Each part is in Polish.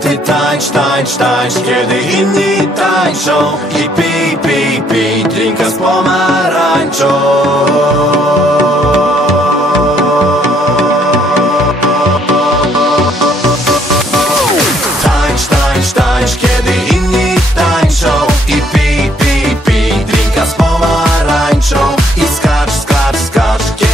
ty tańcz, tańcz, tańcz Kiedy inni tańczą. I pij, pij, pij Drinka z pomarańczą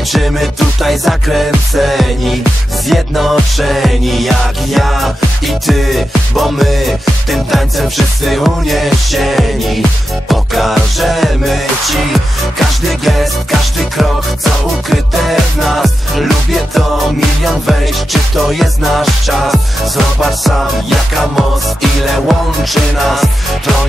Tańczymy tutaj zakręceni Zjednoczeni jak ja i ty Bo my tym tańcem wszyscy uniesieni. Pokażemy ci każdy gest, każdy krok Co ukryte w nas. Lubię to milion wejść Czy to jest nasz czas? Zobacz sam jaka moc Ile łączy nas. To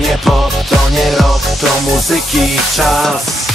nie pop, to nie rock To muzyki czas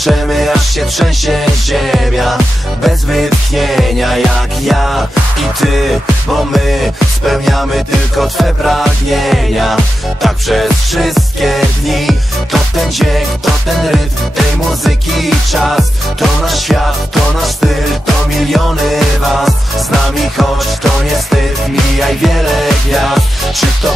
Skaczemy aż się trzęsie ziemia. Bez wytchnienia jak ja i ty Bo my spełniamy tylko twe pragnienia. Tak przez wszystkie dni To ten dźwięk, to ten rytm tej muzyki czas. To nasz świat, to nasz styl, to miliony was. Z nami chodź, to nie wstyd, mijaj wiele gwiazd. Czy to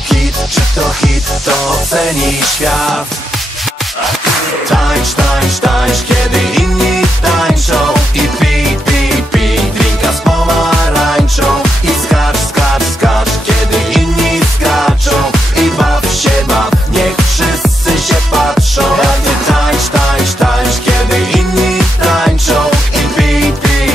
hit, czy to hit, to oceni świat